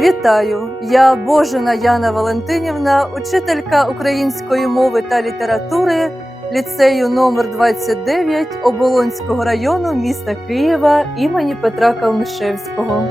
Вітаю! Я Божина Яна Валентинівна, учителька української мови та літератури ліцею номер 29 Оболонського району міста Києва імені Петра Калнишевського.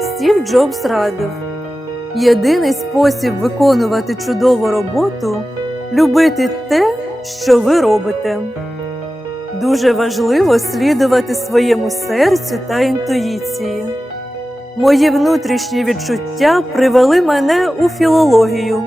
Стів Джобс радив: єдиний спосіб виконувати чудову роботу любити те, що ви робите. Дуже важливо слідувати своєму серцю та інтуїції. Мої внутрішні відчуття привели мене у філологію.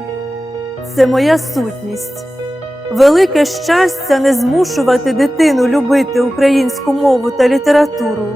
Це моя сутність. Велике щастя не змушувати дитину любити українську мову та літературу,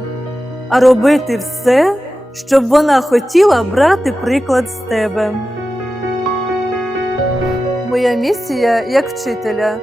а робити все, щоб вона хотіла брати приклад з тебе. Моя місія як вчителя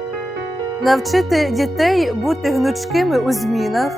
навчити дітей бути гнучкими у змінах,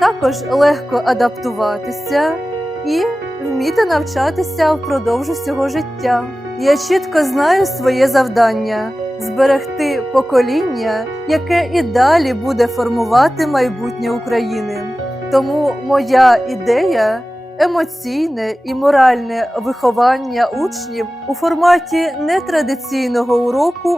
також легко адаптуватися і вміти навчатися впродовж усього життя. Я чітко знаю своє завдання зберегти покоління, яке і далі буде формувати майбутнє України. Тому моя ідея емоційне і моральне виховання учнів у форматі нетрадиційного уроку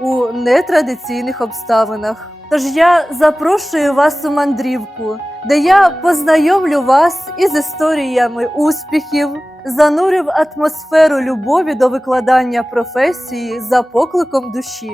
у нетрадиційних обставинах. Тож я запрошую вас у мандрівку, де я познайомлю вас із історіями успіхів, занурю атмосферу любові до викладання професії за покликом душі.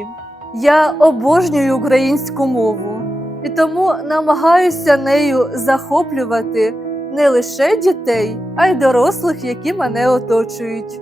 Я обожнюю українську мову і тому намагаюся нею захоплювати не лише дітей, а й дорослих, які мене оточують.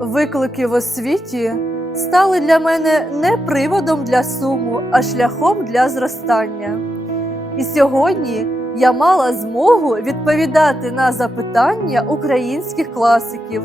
Виклики в освіті стали для мене не приводом для суму, а шляхом для зростання. І сьогодні я мала змогу відповідати на запитання українських класиків.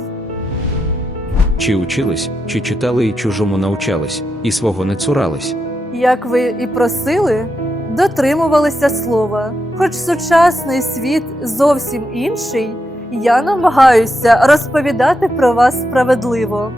Чи учились, чи читали і чужому навчались, і свого не цурались. Як ви і просили, дотримувалися слова. Хоч сучасний світ зовсім інший, я намагаюся розповідати про вас справедливо.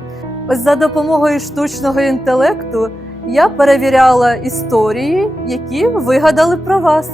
Ось за допомогою штучного інтелекту я перевіряла історії, які вигадали про вас.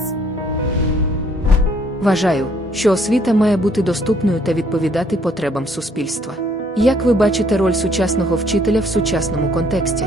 Вважаю, що освіта має бути доступною та відповідати потребам суспільства. Як ви бачите роль сучасного вчителя в сучасному контексті?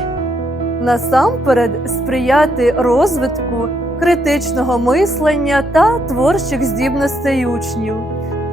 Насамперед сприяти розвитку критичного мислення та творчих здібностей учнів,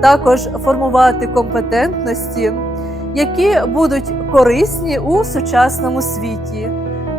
також формувати компетентності, які будуть корисні у сучасному світі.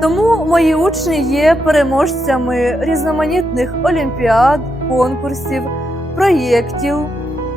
Тому мої учні є переможцями різноманітних олімпіад, конкурсів, проєктів,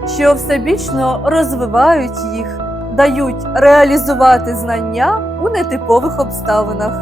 що всебічно розвивають їх, дають реалізувати знання у нетипових обставинах.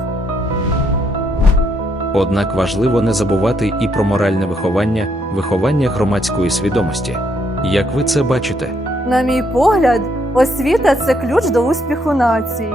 Однак важливо не забувати і про моральне виховання, виховання громадської свідомості. Як ви це бачите? На мій погляд, освіта це ключ до успіху нації.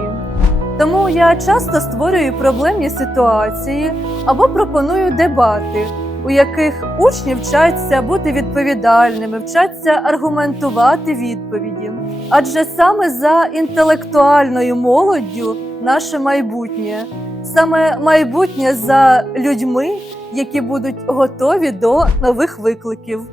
Тому я часто створюю проблемні ситуації або пропоную дебати, у яких учні вчаться бути відповідальними, вчаться аргументувати відповіді. Адже саме за інтелектуальною молоддю наше майбутнє, саме майбутнє за людьми, які будуть готові до нових викликів.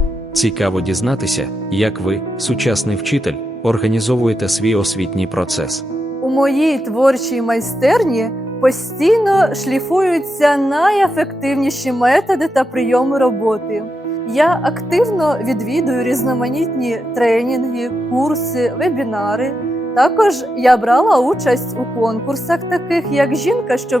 Цікаво дізнатися, як ви, сучасний вчитель, організовуєте свій освітній процес. У моїй творчій майстерні постійно шліфуються найефективніші методи та прийоми роботи. Я активно відвідую різноманітні тренінги, курси, вебінари. Також я брала участь у конкурсах, таких як Жінка, що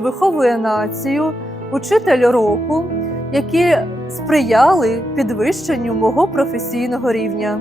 виховує націю, Учитель року, які сприяли підвищенню мого професійного рівня.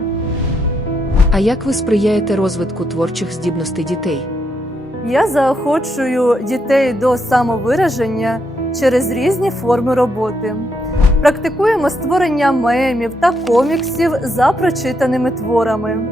А як ви сприяєте розвитку творчих здібностей дітей? Я заохочую дітей до самовираження через різні форми роботи. Практикуємо створення мемів та коміксів за прочитаними творами.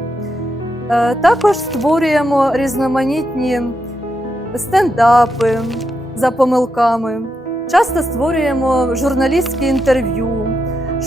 Е, Також створюємо різноманітні стендапи за помилками. Часто створюємо журналістські інтерв'ю,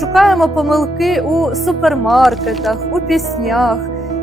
шукаємо помилки у супермаркетах, у піснях.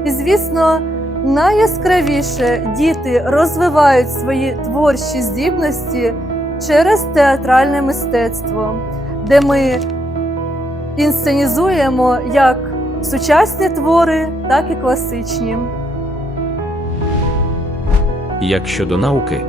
І, звісно, найяскравіше діти розвивають свої творчі здібності через театральне мистецтво, де ми інсценізуємо як сучасні твори, так і класичні. Як щодо науки,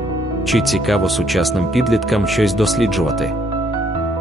чи цікаво сучасним підліткам щось досліджувати?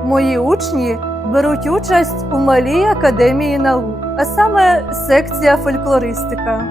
Мої учні беруть участь у малій академії наук, а саме секція фольклористика.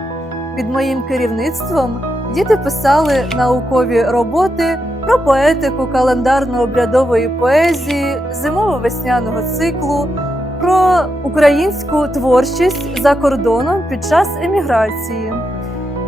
Під моїм керівництвом діти писали наукові роботи про поетику календарно-обрядової поезії, зимово-весняного циклу, про українську творчість за кордоном під час еміграції.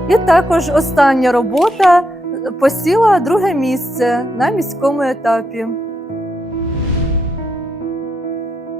І також остання робота посіла друге місце на міському етапі.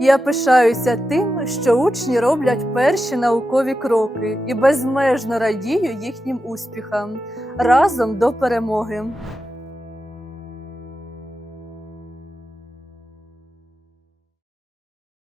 Я пишаюся тим, що учні роблять перші наукові кроки і безмежно радію їхнім успіхам разом до перемоги.